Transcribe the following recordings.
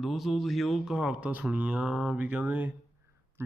ਦੋਸਤੋ, ਤੁਸੀਂ ਉਹ ਕਹਾਵਤਾਂ ਸੁਣੀਆਂ ਵੀ ਕਹਿੰਦੇ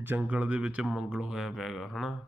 ਜੰਗਲ ਦੇ ਵਿੱਚ ਮੰਗਲ ਹੋਇਆ ਪਿਆ ਗਾ ਨਾ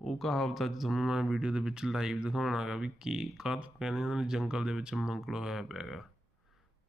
ਉਹ ਕਹਾਵਤ ਅੱਜ ਤੁਹਾਨੂੰ ਮੈਂ ਵੀਡੀਓ ਦੇ ਵਿੱਚ ਲਾਈਵ ਦਿਖਾਉਣਾਗਾ ਵੀ ਕੀ ਕਾਹ ਕਹਿੰਦੇ ਉਹਨਾਂ ਨੇ ਜੰਗਲ ਦੇ ਵਿੱਚ ਮੰਗਲ ਹੋਇਆ ਪਿਆ ਗਾ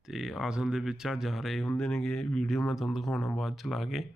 ਤੇ ਅਸਲ ਦੇ ਵਿੱਚ ਆ ਜਾ ਰਹੇ ਹੁੰਦੇ ਨੇਗੇ ਵੀਡੀਓ ਮੈਂ ਤੁਹਾਨੂੰ ਦਿਖਾਉਣਾ ਬਾਅਦ ਚ ਲਾ ਕੇ।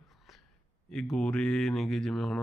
ਇਹ ਗੋਰੇ ਨੇਗੇ ਜਿਵੇਂ ਹੁਣ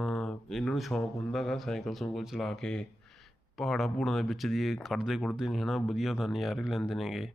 ਇਹਨਾਂ ਨੂੰ ਸ਼ੌਂਕ ਹੁੰਦਾਗਾ ਸਾਈਕਲ ਸੂਕਲ ਚਲਾ ਕੇ ਪਹਾੜਾਂ ਪੂੜਾਂ ਦੇ ਵਿੱਚ ਦੀ ਇਹ ਕੱਢਦੇ ਕੁੱਢਦੇ ਨੇ, ਹਨਾ? ਵਧੀਆ ਤਾਂ ਨਜ਼ਾਰੇ ਲੈਂਦੇ ਨੇਗੇ।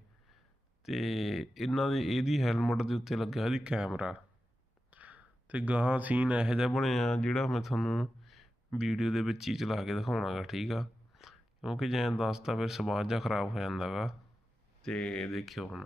ਤੇ ਇਹਨਾਂ ਦੇ ਇਹਦੀ ਹੈਲਮਟ ਦੇ ਉੱਤੇ ਲੱਗਿਆ ਇਹਦੀ ਕੈਮਰਾ ਤੇ ਗਾਹਾਂ ਸੀਨ ਇਹੋ ਜਿਹਾ ਬਣਿਆ ਜਿਹੜਾ ਮੈਂ ਤੁਹਾਨੂੰ ਵੀਡੀਓ ਦੇ ਵਿੱਚ ਹੀ ਚਲਾ ਕੇ ਦਿਖਾਉਣਾਗਾ ਠੀਕ ਆ? ਕਿਉਂਕਿ ਜੇ ਦੱਸਤਾ ਫਿਰ ਸਵਾਦ ਜਿਹਾ ਖਰਾਬ ਹੋ ਜਾਂਦਾਗਾ। ਤੇ ਦੇਖਿਓ ਹੁਣ.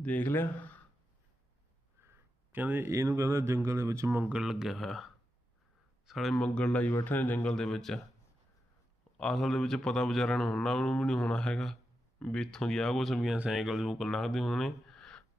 ਦੇਖ ਲਿਆ? ਕਹਿੰਦੇ ਇਹਨੂੰ ਕਹਿੰਦਾ ਜੰਗਲ ਦੇ ਵਿੱਚ ਮੰਗਲ ਲੱਗਿਆ ਹੋਇਆ। ਸਾਲੇ ਮੰਗਲ ਲਾਈ ਬੈਠੇ ਨੇ ਜੰਗਲ ਦੇ ਵਿੱਚ। ਅਸਲ ਦੇ ਵਿੱਚ ਪਤਾ ਵਿਚਾਰਿਆਂ ਨੂੰ ਉਹਨਾਂ ਨੂੰ ਵੀ ਨਹੀਂ ਹੋਣਾ ਹੈਗਾ ਵੀ ਇੱਥੋਂ ਦੀ ਆਹ ਕੁਛ ਵੀ ਸਾਈਕਲ ਜੋ ਲੰਘਦੇ ਹੋਣੇ।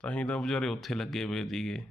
ਤਾਂ ਹੀ ਤਾਂ ਵਿਚਾਰੇ ਉੱਥੇ ਲੱਗੇ ਪਏ ਸੀਗੇ।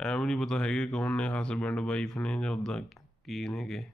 ਐਵੇਂ ਨਹੀਂ ਪਤਾ ਹੈਗੇ ਕੌਣ ਨੇ ਹਸਬੈਂਡ ਵਾਈਫ ਨੇ ਜਾਂ ਉੱਦਾਂ ਕੀ ਨੇਗੇ।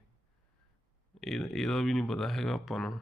ਇਹ, ਇਹਦਾ ਵੀ ਨਹੀਂ ਪਤਾ ਹੈਗਾ ਆਪਾਂ ਨੂੰ।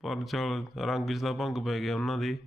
ਪਰ ਚੱਲ ਰੰਗ 'ਚ ਭੰਗ ਪੈ ਗਿਆ ਉਹਨਾਂ ਦੇ।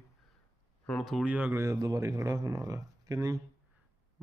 ਹੁਣ ਥੋੜੀ ਅਗਲੇ ਦਾ ਦੁਬਾਰੇ ਖੜਾ ਹੋਣਾਗਾ ਕਿ ਨਹੀਂ?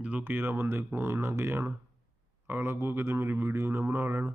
ਜਦੋਂ ਕੇਰਾ ਬੰਦੇ ਕੋਲੋਂ ਹੀ ਲੰਘ ਜਾਣ। ਅਗਲਾ ਕੋ ਕਿਤੇ ਮੇਰੀ ਵੀਡੀਓ ਨਾ ਬਣਾ ਲੈਣ।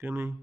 ਕਿ ਨਹੀਂ?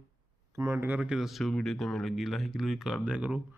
ਕਮੈਂਟ ਕਰਕੇ ਦੱਸਿਓ ਵੀਡੀਓ ਕਿਵੇਂ ਲੱਗੀ। ਲਾਈਕ ਲੂਈਕ ਕਰ ਦਿਆ ਕਰੋ।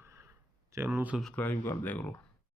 ਚੈਨਲ ਨੂੰ ਸਬਸਕ੍ਰਾਈਬ ਕਰ ਦਿਆ ਕਰੋ।